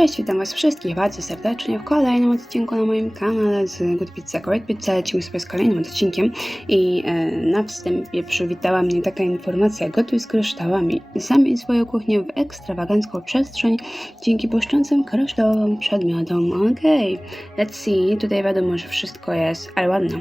Cześć, witam was wszystkich bardzo serdecznie w kolejnym odcinku na moim kanale z Good Pizza Correct Pizza. Lecimy sobie z kolejnym odcinkiem i e, na wstępie przywitała mnie taka informacja. Gotuj z kryształami. Zamień swoją kuchnię w ekstrawagancką przestrzeń dzięki błyszczącym kryształowym przedmiotom. Okej, let's see. Tutaj wiadomo, że wszystko jest, ale ładne.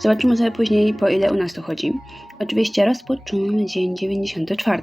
Zobaczymy sobie później, po ile u nas to chodzi. Oczywiście rozpoczynamy dzień 94.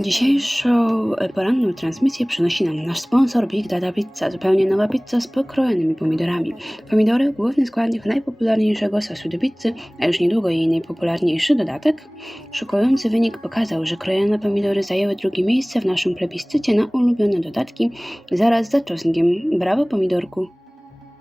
Dzisiejszą e, poranną transmisję przynosi nam nasz sponsor Big Dada Pizza, zupełnie nowa pizza z pokrojonymi pomidorami. Pomidory, główny składnik najpopularniejszego sosu do pizzy, a już niedługo jej najpopularniejszy dodatek. Szokujący wynik pokazał, że krojone pomidory zajęły drugie miejsce w naszym plebiscycie na ulubione dodatki, zaraz za czosnkiem. Brawo pomidorku.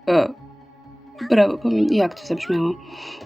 O, Brawo, jak to zabrzmiało?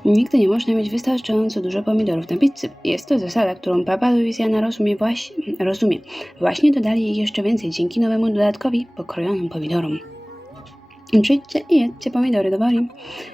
Nigdy nie można mieć wystarczająco dużo pomidorów na pizzy. Jest to zasada, którą Papa Louisiana rozumie, właśnie, rozumie. Właśnie dodali jej jeszcze więcej dzięki nowemu dodatkowi pokrojonym pomidorom. Przyjdźcie i jedźcie pomidory do woli.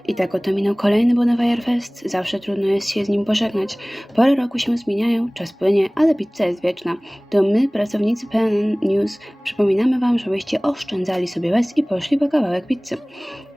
I tak oto minął kolejny Bonfire Fest. Zawsze trudno jest się z nim pożegnać. Pory roku się zmieniają, czas płynie, ale pizza jest wieczna. To my, pracownicy PNN News, przypominamy Wam, żebyście oszczędzali sobie łez i poszli po kawałek pizzy.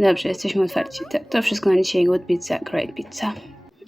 Dobrze, jesteśmy otwarci. To, to wszystko na dzisiaj. Good Pizza, Great Pizza.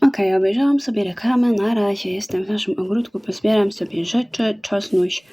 Okej, obejrzałam sobie reklamę. Na razie jestem w naszym ogródku. Pozbieram sobie rzeczy. Czosnuś.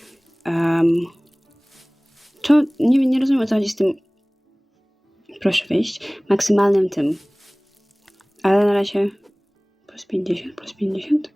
Um, to nie, nie rozumiem o co chodzi z tym. Proszę wyjść. Maksymalnym tym. Ale na razie plus 50, plus 50?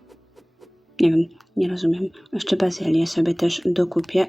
Nie wiem, nie rozumiem. Jeszcze bazylię sobie też dokupię.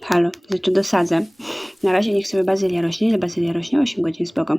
Halo, znaczy dosadzę. Na razie niech sobie bazylia rośnie. Ile bazylia rośnie? 8 godzin, spoko.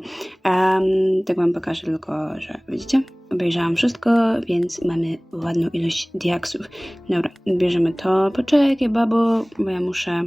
Um, tak wam pokażę tylko, że widzicie? Obejrzałam wszystko, więc mamy ładną ilość diaksów. Dobra, bierzemy to. Poczekaj, babo, bo ja muszę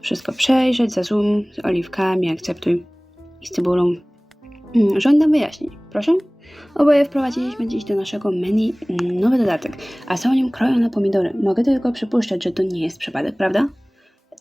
wszystko przejrzeć, za zoom, z oliwkami, akceptuj i z cebulą. Mm, Żądam wyjaśnień, proszę. Oboje wprowadziliśmy dziś do naszego menu nowy dodatek, a są nim krojone pomidory. Mogę tylko przypuszczać, że to nie jest przypadek, prawda?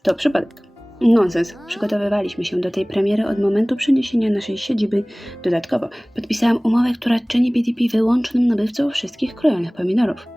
To przypadek. Nonsens. Przygotowywaliśmy się do tej premiery od momentu przeniesienia naszej siedziby. Dodatkowo podpisałam umowę, która czyni BTP wyłącznym nabywcą wszystkich krojonych pomidorów.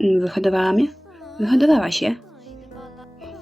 Mm, Wyhodowała mnie? Wyhodowała się.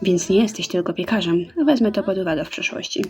Więc nie jesteś tylko piekarzem. Wezmę to pod uwagę w przyszłości.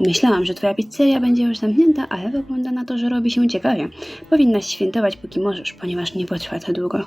Myślałam, że twoja pizzeria będzie już zamknięta, ale wygląda na to, że robi się ciekawie. Powinnaś świętować póki możesz, ponieważ nie potrwa to długo.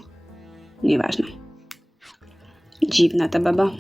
Nieważne. Dziwna ta baba.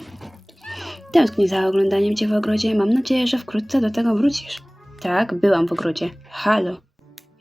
Tęsknię za oglądaniem cię w ogrodzie. Mam nadzieję, że wkrótce do tego wrócisz. Tak, byłam w ogrodzie. Halo.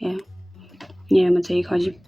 Ja. Nie wiem o co jej chodzi.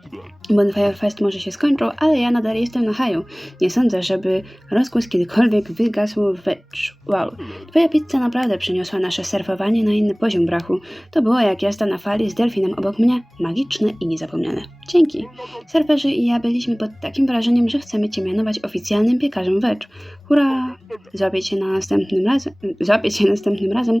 Bonfire Fest może się skończył, ale ja nadal jestem na haju. Nie sądzę, żeby rozgłos kiedykolwiek wygasł wecz. Wow. Twoja pizza naprawdę przeniosła nasze surfowanie na inny poziom, brachu. To było jak jazda na fali z delfinem obok mnie. Magiczne i niezapomniane. Dzięki. Surferzy i ja byliśmy pod takim wrażeniem, że chcemy cię mianować oficjalnym piekarzem wecz. Hurra! Złapię cię następnym razem, złapię cię następnym razem,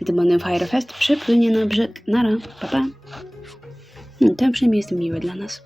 gdy Bonfire Fest przypłynie na brzeg. Nara, papa. Pa. Hmm, ten przynajmniej jest miły dla nas.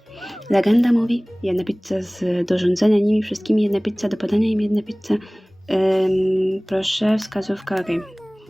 Legenda mówi, jedna pizza z do rządzenia nimi wszystkimi, jedna pizza do podania im, jedna pizza. Ym, proszę, wskazówka, okej.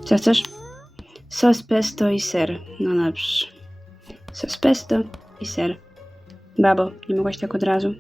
Co chcesz? Sos pesto i ser. No dobrze. Sos pesto i ser. Babo, nie mogłaś tak od razu?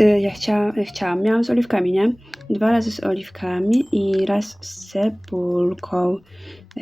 Y, ja chciała, chciałam, miałam z oliwkami, nie? Dwa razy z oliwkami i raz z cebulką.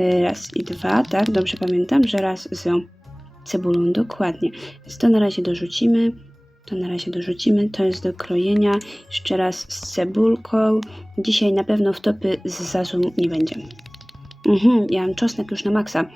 Y, raz i dwa, tak? Dobrze pamiętam, że raz z cebulą, dokładnie. Więc to na razie dorzucimy. To na razie dorzucimy. To jest do krojenia. Jeszcze raz z cebulką. Dzisiaj na pewno wtopy z zazum nie będzie. Mhm, ja mam czosnek już na maksa.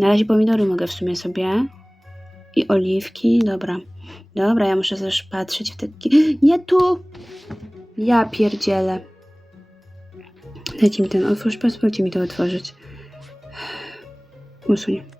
Na razie pomidory mogę w sumie sobie. I oliwki. Dobra. Dobra, ja muszę też patrzeć w taki... Nie tu! Ja pierdzielę. Dajcie mi ten otwórz, pozwólcie mi to otworzyć. Usuń.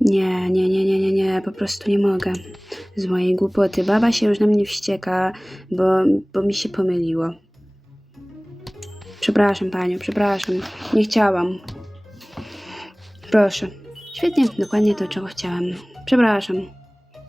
Nie, nie, nie, nie, nie, nie, po prostu nie mogę. Z mojej głupoty. Baba się już na mnie wścieka, bo, bo mi się pomyliło. Przepraszam panią, przepraszam. Nie chciałam. Proszę. Świetnie, dokładnie to, czego chciałam. Przepraszam.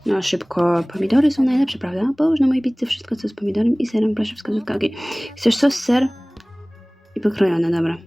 No szybko. Pomidory są najlepsze, prawda? Połóż na mojej pizzy wszystko, co z pomidorem i serem. Proszę, wskazówka. Okay. Chcesz sos, ser i pokrojone, dobra.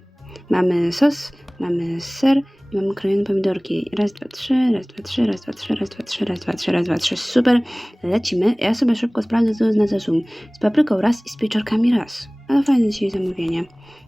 Mamy sos, mamy ser I mamy krojone pomidorki. Raz, dwa, trzy, raz, dwa, trzy, raz, dwa, trzy, raz, dwa, trzy, raz, dwa, trzy, raz, dwa, trzy. Super. Lecimy. Ja sobie szybko sprawdzę, co jest na zoom. Z papryką raz i z pieczarkami raz. Ale fajne dzisiaj zamówienie.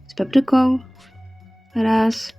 Z papryką raz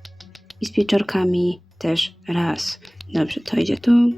i z pieczarkami też raz. Dobrze, to idzie tu,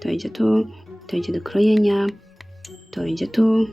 to idzie tu, to idzie do krojenia, to idzie tu,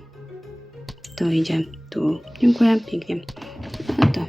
to idzie tu. Dziękuję, pięknie.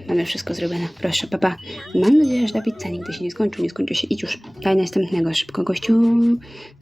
Mamy wszystko zrobione. Proszę, papa. Mam nadzieję, że ta pizza nigdy się nie skończy. Nie skończy się. Idź już. Daj następnego. Szybko, gościu.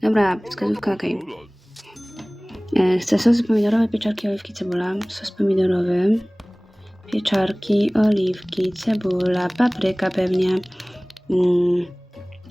Dobra, wskazówka, okej. E, Chcę sos pomidorowy, pieczarki, oliwki, cebula. Sos pomidorowy, pieczarki, oliwki, cebula, papryka pewnie. Mm,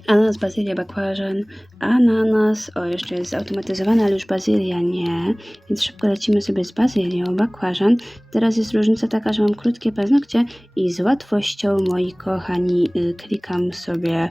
ananas, bazylia, bakłażan, ananas. O, jeszcze jest zautomatyzowana, ale już bazylia nie. Więc szybko lecimy sobie z bazylią, bakłażan. Teraz jest różnica taka, że mam krótkie paznokcie i z łatwością, moi kochani, y, klikam sobie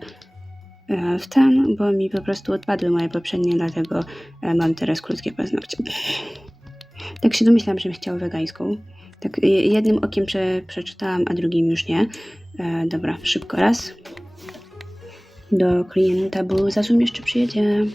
e, w ten, bo mi po prostu odpadły moje poprzednie, dlatego e, mam teraz krótkie paznokcie. Tak się domyślam, że bym chciała wegańską. Tak jednym okiem prze, przeczytałam, a drugim już nie. E, dobra, szybko raz. Do klienta, bo za zoom jeszcze przyjedzie.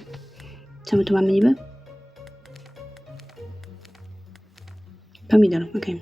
Co my tu mamy niby? Pomidor, okej.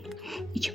Idź.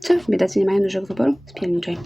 Co? Biedacy nie mają dużego wyboru? Spierniczej.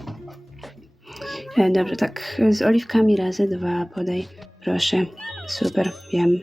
E, dobrze, tak. Z oliwkami razy dwa podaj. Proszę. Super. Wiem.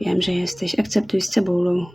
Wiem, że jesteś. Akceptuj z cebulą.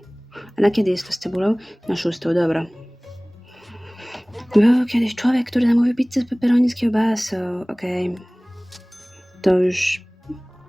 A na kiedy jest to z cebulą? Na szóstą, dobra. Był kiedyś człowiek, który namówił pizzę z pepperoni z kiełbasą. Okej. To już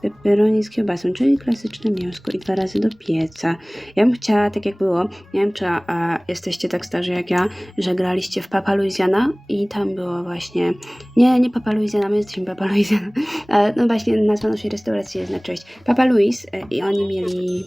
pepperoni z kiełbasą, czyli klasyczne mięsko i dwa razy do pieca. Ja bym chciała, tak jak było, nie wiem czy a, jesteście tak starzy jak ja, że graliście w Papa Louisiana i tam było właśnie, nie, nie Papa Louisiana, my jesteśmy Papa Louisiana, no właśnie nazwa naszej restauracji jest na cześć Papa Louis e, i oni mieli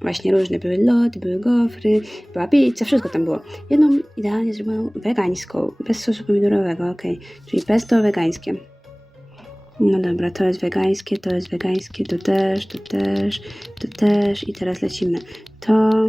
właśnie różne, były lody, były gofry, była pizza, wszystko tam było. Jedną idealnie zrobioną wegańską, bez sosu pomidorowego, okej, czyli pesto wegańskie. No dobra, to jest wegańskie, to jest wegańskie, to też, to też, to też i teraz lecimy. To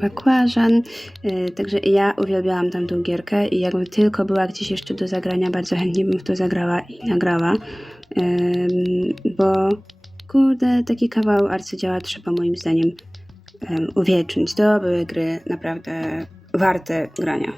bakłażan, yy, także ja uwielbiałam tamtą gierkę i jakby tylko była gdzieś jeszcze do zagrania, bardzo chętnie bym w to zagrała i nagrała, bo kurde, taki kawał arcydzieła trzeba moim zdaniem um, uwiecznić. To były gry naprawdę warte grania.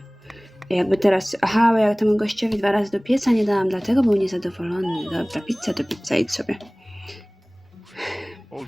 Jakby teraz, aha, bo ja temu gościowi dwa razy do pieca nie dałam, dlatego był niezadowolony. Dobra, pizza to pizza, idź sobie.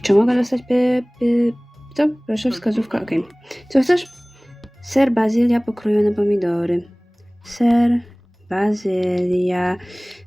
Czy mogę dostać by, by, co? Proszę, wskazówka, okej. Co chcesz? Ser, bazylia, pokrojone pomidory. Ser, bazylia.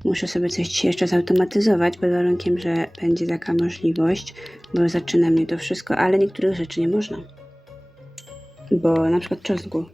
Muszę sobie coś dzisiaj jeszcze zautomatyzować, pod warunkiem, że będzie taka możliwość, bo zaczyna mnie to wszystko, ale niektórych rzeczy nie można. Bo na przykład czosnku.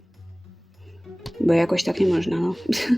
Bo jakoś tak nie można, no.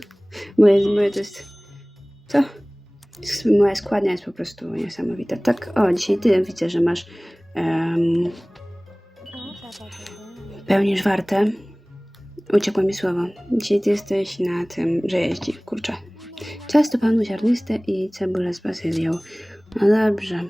moje, moje to jest... Co? Moja składnia jest po prostu niesamowita. Tak, o, dzisiaj ty widzę, że masz um, pełnisz wartę. Uciekło mi słowo. Dzisiaj ty jesteś na tym, że jeździ, kurczę. Ciasto panu ziarniste i cebula z bazylią. No dobrze.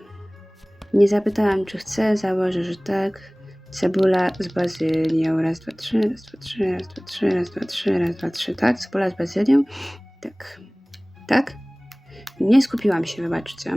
Nie zapytałam, czy chce, założę, że tak. Cebula z bazylią. Raz, dwa, trzy, raz, dwa, trzy, raz, dwa, trzy, raz, dwa, trzy, raz, dwa, trzy. Tak, cebula z bazylią. Tak. Tak? Nie skupiłam się, wybaczcie.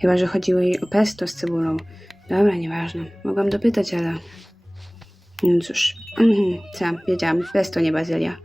Chyba, że chodziło jej o pesto z cebulą. Dobra, nieważne. Mogłam dopytać, ale... No cóż. Mhm, co? Wiedziałam. Pesto, nie bazylia.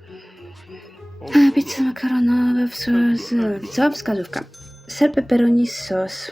A, pizza makaronowa w sos... Co? Wskazówka. Ser pepperoni sos.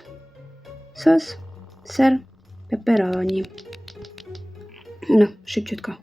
Sos, ser, pepperoni. No, szybciutko.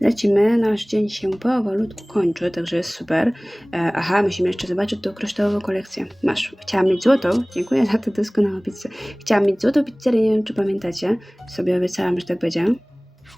Lecimy, nasz dzień się powolutku kończy, także jest super. E, aha, musimy jeszcze zobaczyć tą kryształową kolekcję. Masz, chciałam mieć złotą, dziękuję za tę doskonałą pizzę. Chciałam mieć złotą pizzerię, nie wiem czy pamiętacie. Sobie obiecałam, że tak będzie,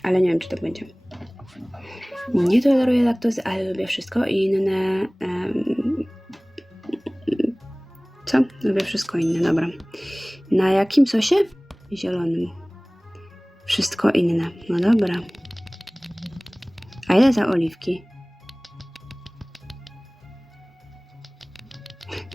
ale nie wiem czy tak będzie. Nie toleruję laktozy, ale lubię wszystko inne... em, co? Lubię wszystko inne, dobra. Na jakim sosie? Zielonym. Wszystko inne. No dobra. A ile za oliwki?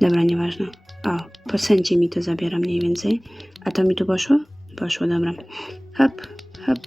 Dobra, nieważne. O, procencie mi to zabiera mniej więcej. A to mi tu poszło? Poszło, dobra. Hop, hop,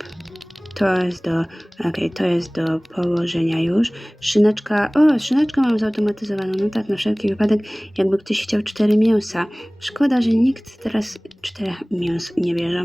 To jest do, okej, to jest do położenia już. Szyneczka, o, szyneczkę mam zautomatyzowaną, no tak, na wszelki wypadek, jakby ktoś chciał cztery mięsa. Szkoda, że nikt teraz czterech mięs nie bierze.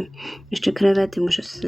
Jeszcze krewety muszę z,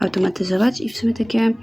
automatyzować i w sumie takie,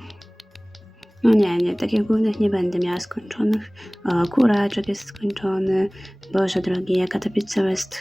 no nie, nie, takich głównych nie będę miała skończonych. O, kuraczek jest skończony. Boże drogi, jaka ta pizza jest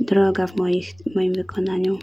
droga w, moich, w moim wykonaniu.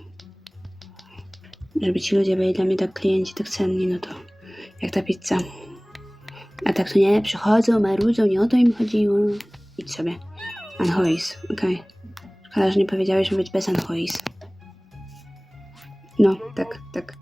Żeby ci ludzie byli dla mnie tak klienci, tak cenni, no to jak ta pizza. A tak to nie, przychodzą, marudzą, nie o to im chodziło. Idź sobie. Anchois, okej. Szkoda, że nie powiedziałeś, żeby być bez anchois. No, tak, tak.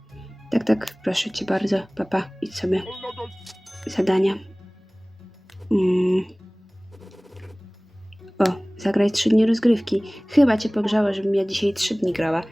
Tak, tak, proszę cię bardzo, papa, idź sobie. Zadania. Mm. O, zagraj trzy dni rozgrywki. Chyba cię pogrzało, żebym ja dzisiaj trzy dni grała.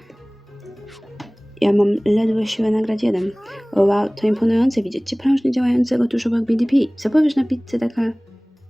Ja mam ledwo siłę nagrać jeden. O wow, to imponujące widzieć cię działającego tuż obok BDP. Co powiesz na pizzę taka...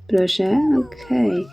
Proszę, okej.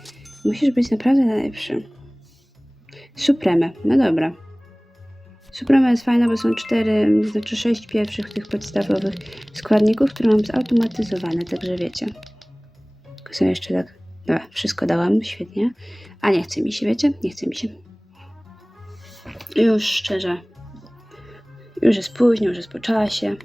Musisz być naprawdę najlepszy. Supreme, no dobra. Suprema jest fajna, bo są cztery, znaczy sześć pierwszych tych podstawowych składników, które mam zautomatyzowane, także wiecie. Tylko sobie jeszcze tak, dobra, wszystko dałam, świetnie. A nie chce mi się, wiecie? Nie chce mi się. Już szczerze, już jest późno, już jest po czasie.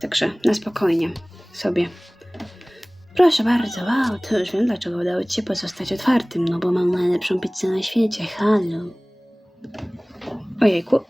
Także na spokojnie sobie. Proszę bardzo, wow, to już wiem, dlaczego udało Ci się pozostać otwartym, no bo mam najlepszą pizzę na świecie, halo. Ojejku.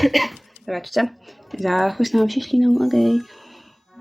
Zobaczcie. Zachłysnęłam się śliną, okej.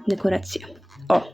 Dekoracja. O.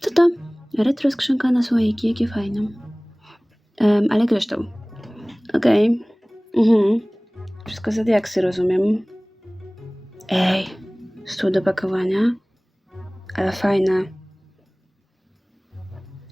Co to? Retro skrzynka na słoiki, jakie fajne. Um, ale kryształ. Okej. Mhm. Wszystko za diaksy, rozumiem. Ej, stół do pakowania. Ale fajne.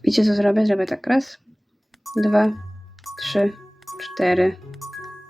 Wiecie co zrobię? Zrobię tak raz, dwa, trzy, cztery.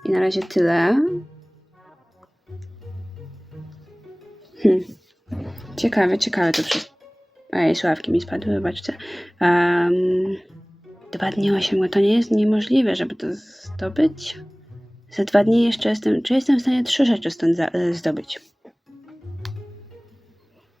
I na razie tyle. Hmm. Ciekawe, ciekawe to wszystko. Ej, sławki mi spadły, zobaczcie. Um, dwa dni osiem, to nie jest niemożliwe, żeby to zdobyć. Za dwa dni jeszcze jestem, czy jestem w stanie trzy rzeczy stąd za, e, zdobyć.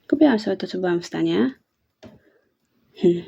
Kupiłam sobie to, co byłam w stanie. Hmm.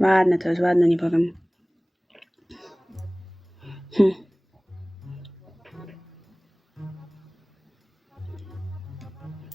Ładne to jest, ładne, nie powiem. Hmm.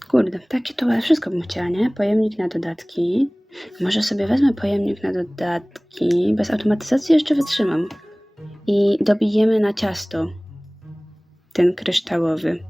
Kurde, takie to wszystko bym chciała, nie? Pojemnik na dodatki. Może sobie wezmę pojemnik na dodatki. Bez automatyzacji jeszcze wytrzymam. I dobijemy na ciasto ten kryształowy.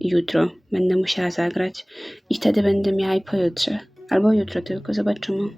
Jutro będę musiała zagrać i wtedy będę miała i pojutrze. Albo jutro tylko, zobaczymy.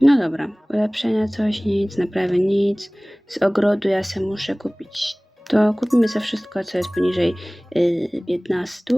No dobra, ulepszenia coś, nic, naprawy nic. Z ogrodu ja se muszę kupić. To kupimy za wszystko, co jest poniżej yy, 15.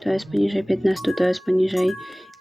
To jest poniżej 15, to jest poniżej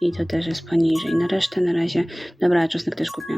i to też jest poniżej. Na resztę na razie. Dobra, czosnek też kupię.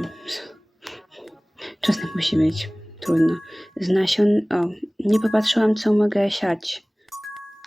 Czosnek musi być. Trudno. Z nasion. O, nie popatrzyłam, co mogę siać.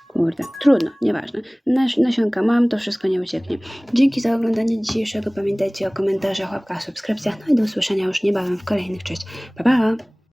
Kurde, trudno, nieważne. Nas, nasionka mam, to wszystko nie ucieknie. Dzięki za oglądanie dzisiejszego. Pamiętajcie o komentarzach, łapkach, subskrypcjach. No i do usłyszenia już niebawem w kolejnych. Cześć. Pa, pa!